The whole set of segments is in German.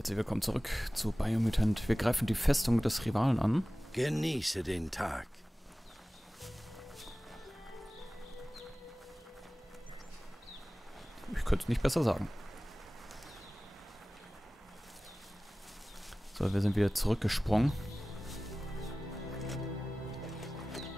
Herzlich willkommen zurück zu Biomutant. Wir greifen die Festung des Rivalen an. Genieße den Tag. Ich könnte es nicht besser sagen. So, wir sind wieder zurückgesprungen.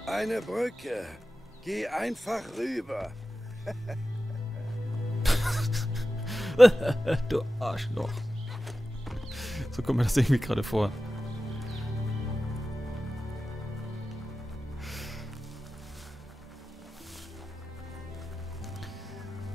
Eine Brücke. Geh einfach rüber. du Arschloch. So kommt mir das irgendwie gerade vor.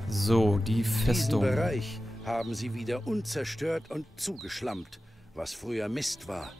So, die Festung. Diesen Bereich haben sie wieder unzerstört und zugeschlammt, was früher Mist war.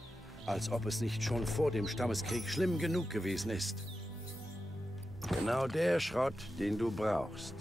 Als ob es nicht schon vor dem Stammeskrieg schlimm genug gewesen ist. Genau der Schrott, den du brauchst.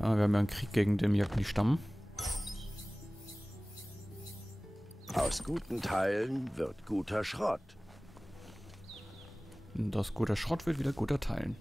Ja, wir haben ja einen Krieg gegen den Jagni-Stamm. Aus guten Teilen wird guter Schrott. Und aus guter Schrott wird wieder guter Teilen.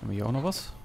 Haben wir hier auch noch was?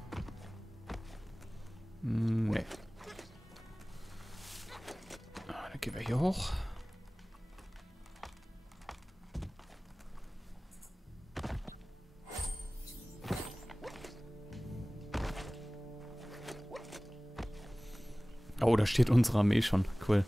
Steht unsere Armee schon. Cool.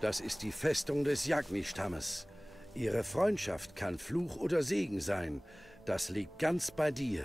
Das ist die Festung des Jagni-Stammes. Ihre Freundschaft kann Fluch oder Segen sein. Das liegt ganz bei dir.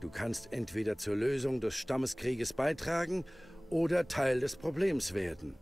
Du kannst entweder zur Lösung des Stammeskrieges beitragen oder Teil des Problems werden.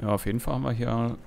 Ja, auf jeden Fall haben wir hier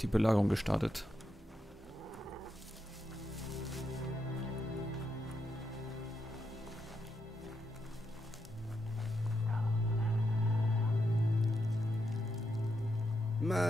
die Belagerung gestartet.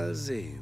Mal sehen.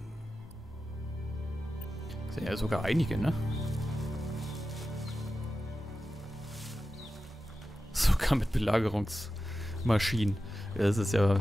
Sind ja sogar einige, ne? Sogar mit Belagerungsmaschinen. Das ist ja...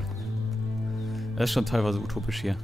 Das ist schon teilweise utopisch hier.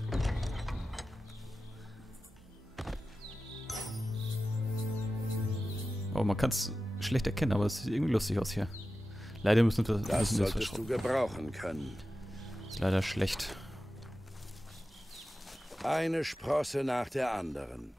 Oh, man kann es schlecht erkennen, aber es sieht irgendwie lustig aus hier. Leider müssen wir, Das müssen wir es solltest du gebrauchen können. Ist leider schlecht. Eine Sprosse nach der anderen.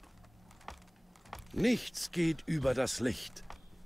Nichts geht über das Licht.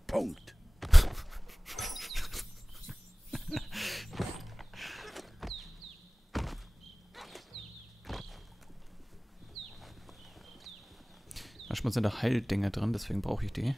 Punkt. Manchmal sind da Heildinger drin, deswegen brauche ich die.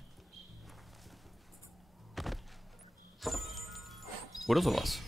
Oder sowas.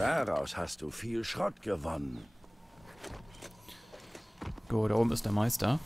Daraus hast du viel Schrott gewonnen. Gut, da oben ist der Meister.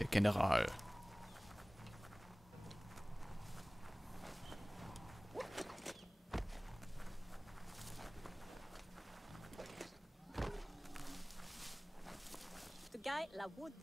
Der General.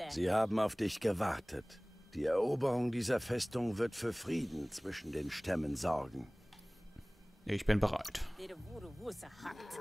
Sie haben auf dich gewartet. Die Eroberung dieser Festung wird für Frieden zwischen den Stämmen sorgen. Ich bin bereit.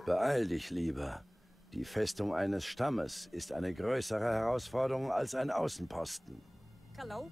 Beeil dich lieber. Die Festung eines Stammes ist eine größere Herausforderung als ein Außenposten.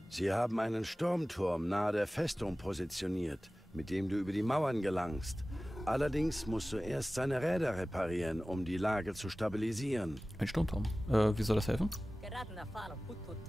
Sie haben einen Sturmturm nahe der Festung positioniert, mit dem du über die Mauern gelangst. Allerdings musst du erst seine Räder reparieren, um die Lage zu stabilisieren. Ein Sturmturm. Äh, wie soll das helfen?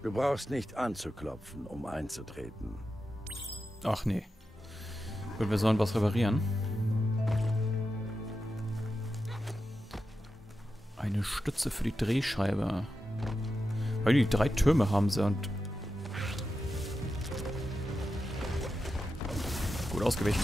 Du brauchst nicht anzuklopfen, um einzutreten. Ach nee. Gut, wir sollen was reparieren. Eine Stütze für die Drehscheibe. Weil die drei Türme haben sie und... Gut ausgewichen.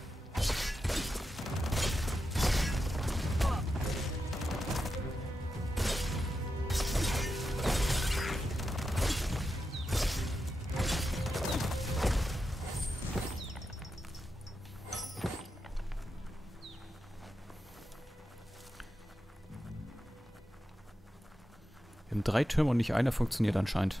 Wir haben drei Türme und nicht einer funktioniert anscheinend.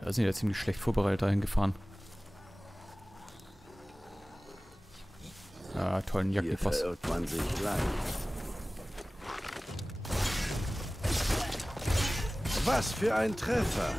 Da sind ja ziemlich schlecht vorbereitet dahin gefahren. Ah, tollen Jackenpass. man sich leicht. Was für ein Treffer!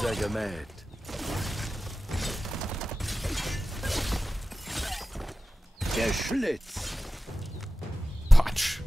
Niedergemäht. Der Schlitz. Patsch.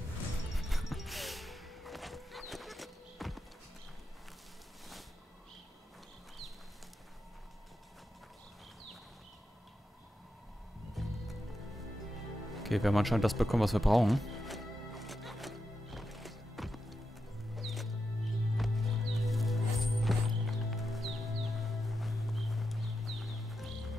Okay, wir haben anscheinend das bekommen, was wir brauchen.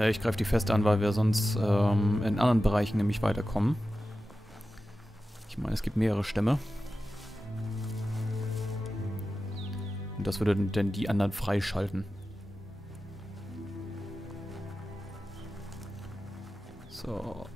Ja, ich greife die fest an, weil wir sonst ähm, in anderen Bereichen nämlich weiterkommen. Ich meine, es gibt mehrere Stämme. Und das würde dann die anderen freischalten. So.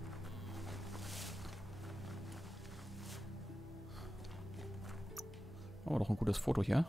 Oh, doch ein gutes Foto hier.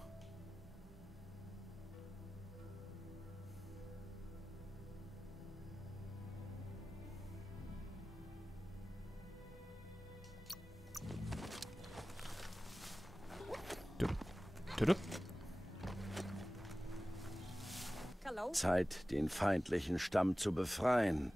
Zeit, den feindlichen Stamm zu befreien.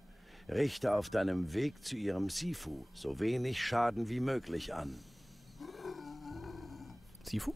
Richte auf deinem Weg zu ihrem Sifu so wenig Schaden wie möglich an. Sifu?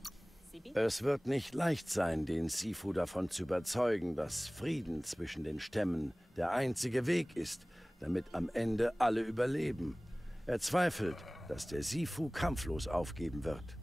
Es wird nicht leicht sein, den Sifu davon zu überzeugen, dass Frieden zwischen den Stämmen der einzige Weg ist, damit am Ende alle überleben. Er zweifelt, dass der Sifu kampflos aufgeben wird.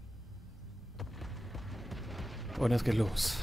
Und es geht los.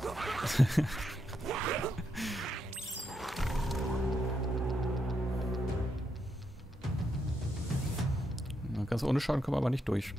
Ganz ohne Schaden kommen wir aber nicht durch.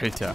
Alter.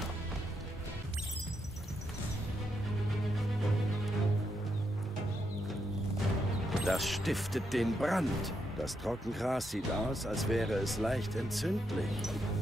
Das stiftet den Brand. Das Trockengras sieht aus, als wäre es leicht entzündlich.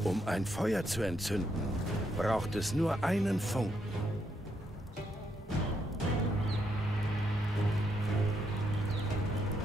Um ein Feuer zu entzünden, braucht es nur einen Funken.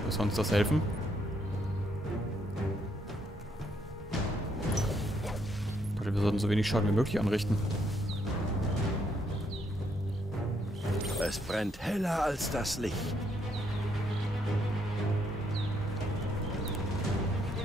Muss uns das helfen? Sollten so wenig Schaden wie möglich anrichten. Es brennt heller als das Licht.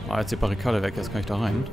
Ah, jetzt die Barrikade weg, jetzt kann ich da rein.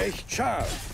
Echt scharf.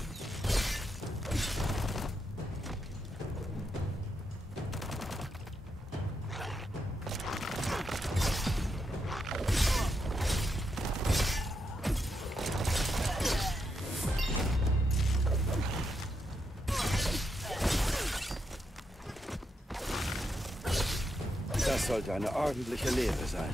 Sollte eine ordentliche Lehre sein.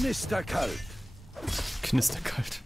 Knisterkalt. Knisterkalt.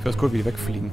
Ich weiß cool, wie die wegfliegen.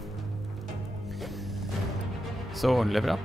So, ein Level up.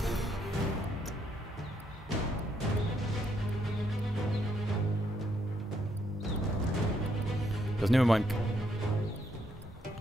Das nehmen wir mal in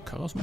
Charisma.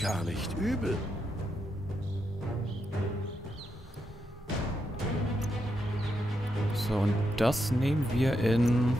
Gar nicht übel. So, und das nehmen wir in...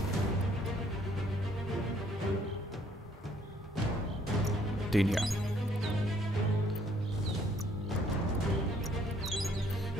Den hier.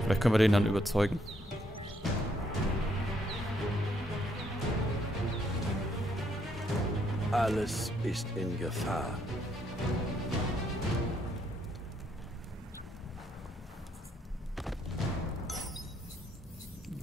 Vielleicht können wir den dann überzeugen. Alles ist in Gefahr.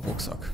Rucksack.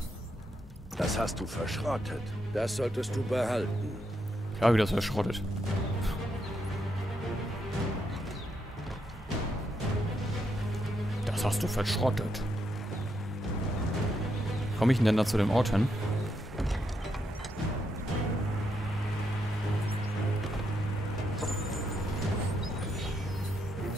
Das hast du verschrottet. Das solltest du behalten. Ja, wie das verschrottet. Hast du verschrottet. Komme ich denn da zu dem Ort hin?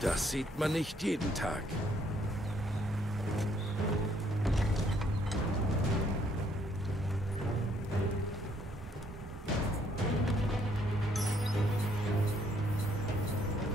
Das sieht man nicht jeden Tag.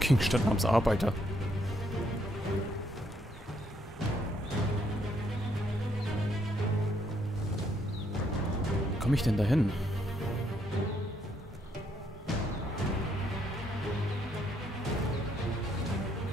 Gegenstand namens Arbeiter. Ich denn dahin?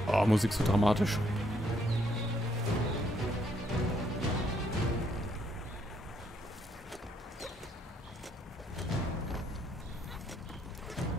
Oh, Musik so dramatisch.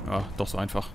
Ja, doch so einfach.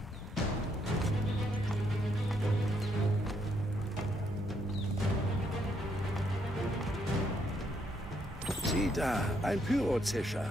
Da, ein Pyrozischer.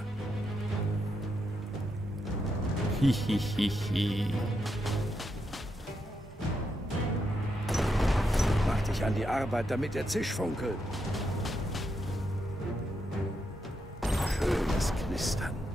Hihihihi. Mach dich an die Arbeit, damit der Zisch funkelt. Schönes Knistern.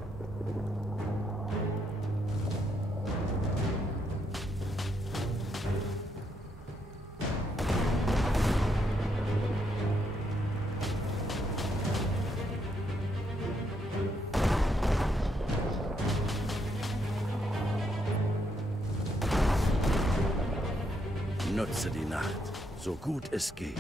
Nutze die Nacht, so gut es geht.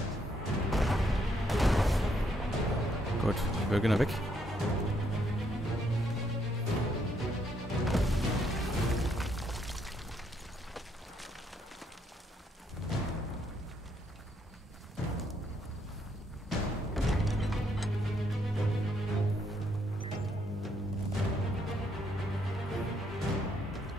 Gut, wir gehen da weg.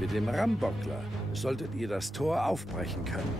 Mit dem Rambockler solltet ihr das Tor aufbrechen können.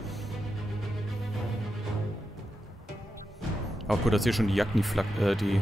Auch gut, dass hier schon die Jacken, die, Flak äh, die,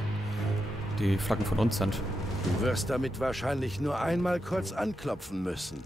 die Flaggen von uns sind. Du wirst damit wahrscheinlich nur einmal kurz anklopfen müssen.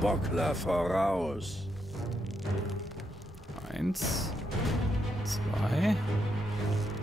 Bockler voraus. Eins, zwei.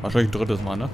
Wahrscheinlich ein drittes Mal, ne?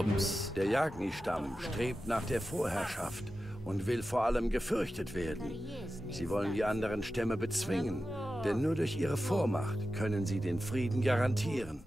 Roms. Der Jagni-Stamm strebt nach der Vorherrschaft und will vor allem gefürchtet werden. Sie wollen die anderen Stämme bezwingen, denn nur durch ihre Vormacht können sie den Frieden garantieren.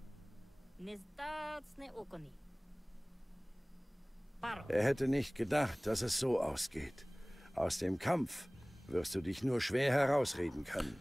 Er hätte nicht gedacht, dass es so ausgeht. Aus dem Kampf wirst du dich nur schwer herausreden können.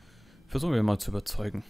Versuchen wir mal zu überzeugen.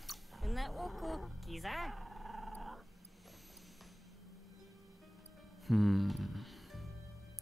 Hm.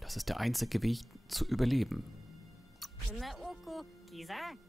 Das ist der einzige Weg zu überleben.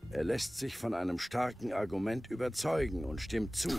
Er lässt sich von einem starken Argument überzeugen und stimmt zu,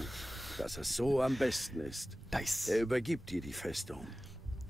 dass es so am besten ist. Nice. Er übergibt dir die Festung.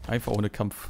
Einfach ohne Kampf.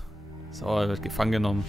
So, er wird gefangen genommen.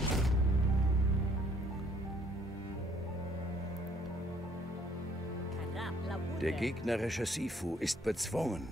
Der gegnerische Sifu ist bezwungen.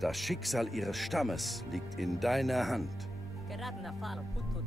Das Schicksal ihres Stammes liegt in deiner Hand.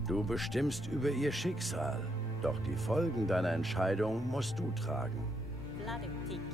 Du bestimmst über ihr Schicksal, doch die Folgen deiner Entscheidung musst du tragen.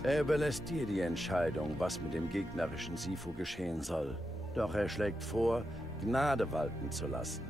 Er überlässt dir die Entscheidung, was mit dem gegnerischen Sifu geschehen soll. Doch er schlägt vor, Gnade walten zu lassen.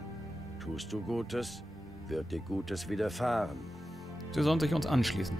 Tust du Gutes, wird dir Gutes widerfahren. Sie sollen sich uns anschließen.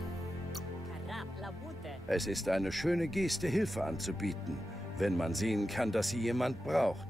Es ist eine schöne Geste, Hilfe anzubieten, wenn man sehen kann, dass sie jemand braucht.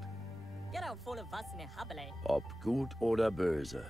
Ob gut oder böse,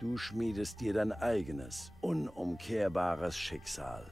du schmiedest dir dein eigenes, unumkehrbares Schicksal.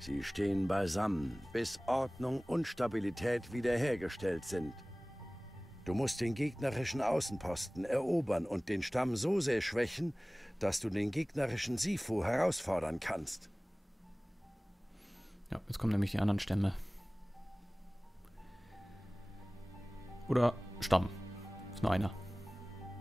Sie stehen beisammen, bis Ordnung und Stabilität wiederhergestellt sind. Du musst den gegnerischen Außenposten erobern und den Stamm so sehr schwächen, dass du den gegnerischen Sifu herausfordern kannst. Ja, jetzt kommen nämlich die anderen Stämme. Oder Stamm. Ist nur einer.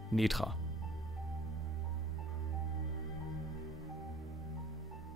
Netra.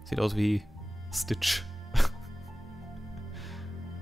Sieht aus wie Stitch. das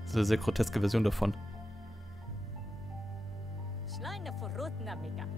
ist eine sehr groteske Version davon.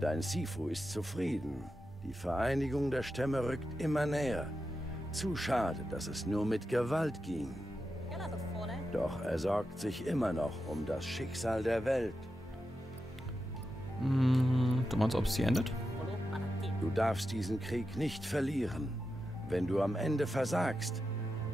Dein Sifu ist zufrieden. Die Vereinigung der Stämme rückt immer näher. Zu schade, dass es nur mit Gewalt ging. Doch er sorgt sich immer noch um das Schicksal der Welt. Hm, du meinst, ob sie endet? Du darfst diesen Krieg nicht verlieren. Wenn du am Ende versagst,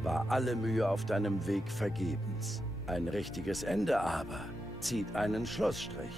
war alle Mühe auf deinem Weg vergebens. Ein richtiges Ende aber zieht einen Schlussstrich.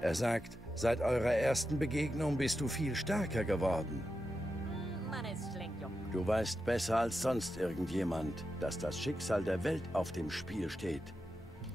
Er sagt, seit eurer ersten Begegnung bist du viel stärker geworden. Du weißt besser als sonst irgendjemand, dass das Schicksal der Welt auf dem Spiel steht.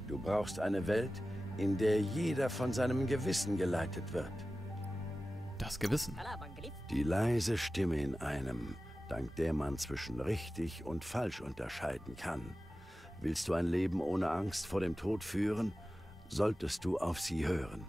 Du brauchst eine Welt, in der jeder von seinem Gewissen geleitet wird. Das Gewissen? Die leise Stimme in einem, dank der man zwischen richtig und falsch unterscheiden kann. Willst du ein Leben ohne Angst vor dem Tod führen, solltest du auf sie hören.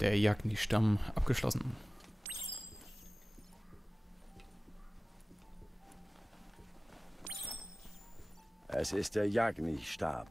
Der Jagni-Stamm abgeschlossen. Es ist der Jagni-Stab.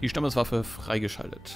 Die Stammeswaffe freigeschaltet.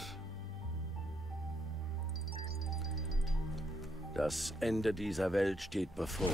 Das Ende dieser Welt steht bevor.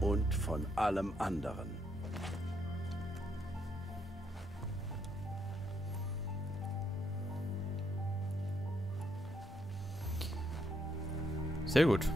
Und von allem anderen. Sehr gut.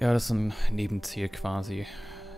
Ja, das ist ein Nebenziel quasi.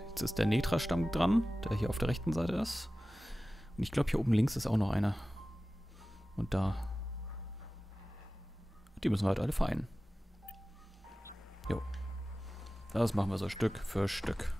Jetzt ist der Netra-Stamm dran, der hier auf der rechten Seite ist. Und ich glaube, hier oben links ist auch noch einer. Und da. Die müssen wir halt alle vereinen. Jo. Das machen wir so Stück für Stück.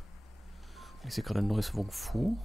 Ich sehe gerade ein neues Wung Fu.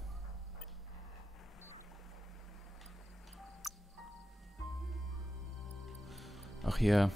Ach hier.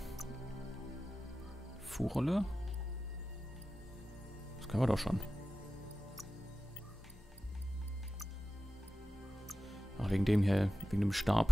Fu-Rolle. Können wir doch schon. Ach, wegen dem hier, wegen dem Stab.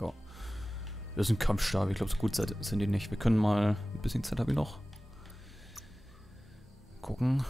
Ja. Das ist ein Kampfstab. Ich glaube, so gut sind die nicht. Wir können mal ein bisschen Zeit habe ich noch. Gucken.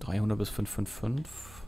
300 bis 555.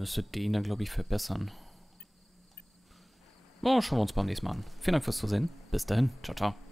müsste den dann, glaube ich, verbessern. Oh, schauen wir uns beim nächsten Mal an. Vielen Dank fürs Zusehen. Bis dahin. Ciao, ciao.